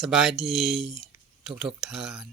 สบายดีทุกทุกทาน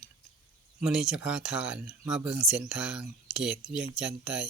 มื้อนี้จะพาทานมาเบิงเส้นทางเกตเวียงจันทน์ใต้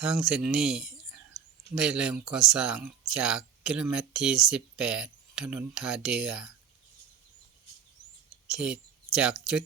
ทางเส้นนี้ได้เริ่มก่อสร้างจากกิโลเมตรที่ 18 ถนนทาเดือ เขตจากจุด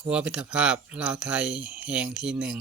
ขัวพิตรภาพลาวไทยแห่งที่หนึ่ง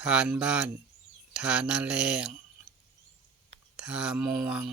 ผ่านบ้านทานาแรง ทามวง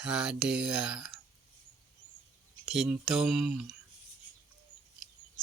ทาเดือ ทินตุม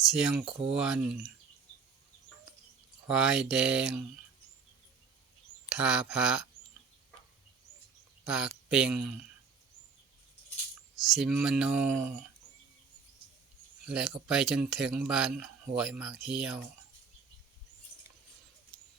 เสียงควร ควายแดง ทาพระ ปากเป่ง สิมมโน และก็ไปจนถึงบ้านห้วยหมากเหี่ยว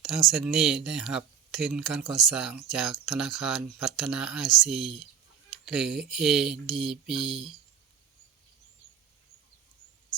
ทางเส้นนี้ได้รับ ทุนการก่อสร้างจากธนาคารพัฒนาอาซี หรือ ADB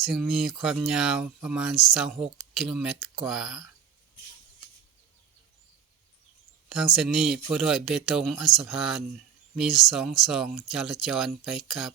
ซึ่งมีความยาวประมาณ 26 กิโลเมตรกว่า ทางเส้นนี้ผู้ด้วยเบตงอัสสพานมีสองสองจราจรไปกับ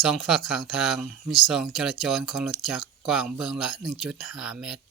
สองฝากขางทางมีสองจราจรของรถจักรกว้างเบื้องละ 1.5 เมตร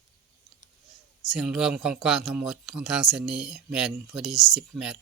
ซึ่งรวมความกว้างทั้งหมดของทางเส้นนี้แมนพอดี 10 เมตร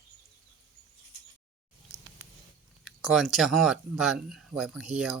ก่อนจะฮอดบ้านหวยบางเหี่ยว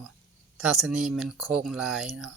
ทางเส้นนี้มันโค้งลายเนาะ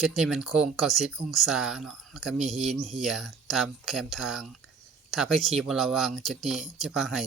จุดนี้มันโค้ง 90 องศาเนาะแล้วก็มีหินเหี่ยตามแคมทาง ถ้าไปขี่บ่ระวังจุดนี้จะพาให้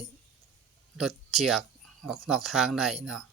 รถเจือกออกนอกทางได้เนาะ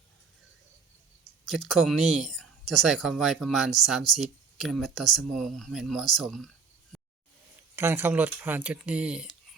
จุดโค้งนี้จะใช้ความไวประมาณ 30 กิโลเมตรต่อชั่วโมงแม่นเหมาะสม การขับรถผ่านจุดนี้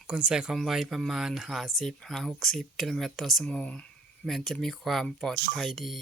ควรใช้ความไวประมาณ50-60กิโลเมตรต่อชั่วโมงแม้นจะมีความปลอดภัยดี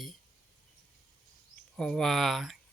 เพราะว่า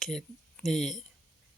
เขตนี้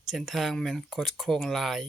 เส้นทางแม่นคดโค้งหลาย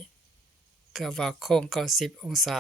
เกือบว่าโค้ง90องศา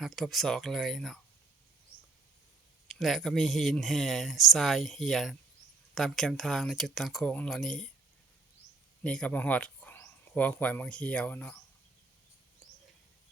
หักทบศอกเลยเนาะและก็มีหินแห่ทรายเหี่ยตามแคมทางในจุดต่างโค้งเหล่านี้ นี่ก็มาฮอดหัวขวายบางเหี่ยวเนาะ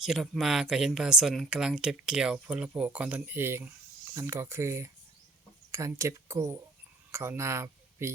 ขี่รถมาก็เห็นประชาชนกำลังเก็บเกี่ยวผลปลูกของตนเอง นั่นก็คือการเก็บกู้ข้าวนาปี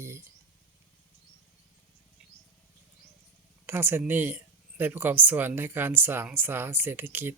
ทางเส้นนี้ได้ประกอบส่วนในการสร้างสาเศรษฐกิจ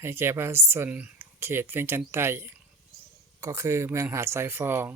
ให้แก่ประชาชนเขตเวียงจันทน์ใต้ก็คือเมืองหาดทรายฟอง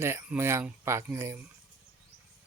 และเมืองปากเงิม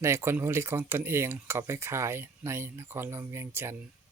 ในผลผลิตของตนเองเข้าไปขายในนครหลวงเวียงจันทน์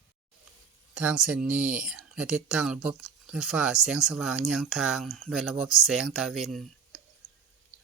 ทางเส้นนี้ได้ติดตั้งระบบไฟฟ้าแสงสว่างยังทางด้วยระบบแสงตาเวน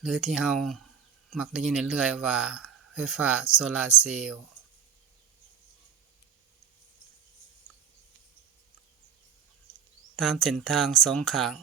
หรือที่เฮามักได้ยินเรื่อยว่าไฟฟ้าโซลาร์เซลล์ตามเส้นทางสองขาง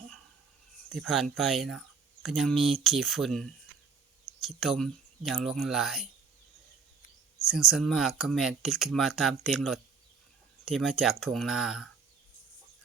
ที่ผ่านไปเนาะก็ยังมีขี้ฝุ่นขี้ตมอย่างลวงหลาย ซึ่งส่วนมากก็แม่นติดขึ้นมาตามเต็นท์รถ ที่มาจากทุ่งนา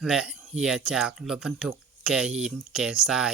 และเหี่ยจากรถบรรทุกแก่หินแก่ทราย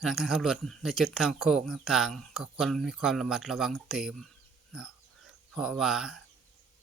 หลังการขับรถในจุดทางโค้งต่างๆ ก็ควรมีความระมัดระวังเติม เพราะว่า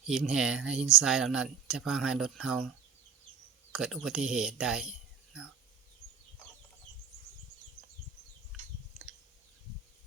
หินแห่และหินทรายเหล่านั้นจะพาให้รถเฮาเกิดอุบัติเหตุได้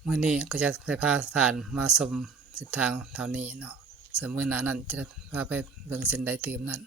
เมื้อนี้ก็จะได้พาท่านมาชมเส้นทางเท่านี้เนาะ สมมือหนานั้นจะพาไปเบิ่งเส้นใดเติมนั้น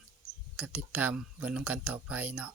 ก็ติดตามเบิ่งนำกันต่อไปเนาะ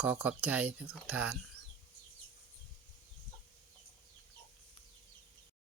ขอขอบใจทุกท่าน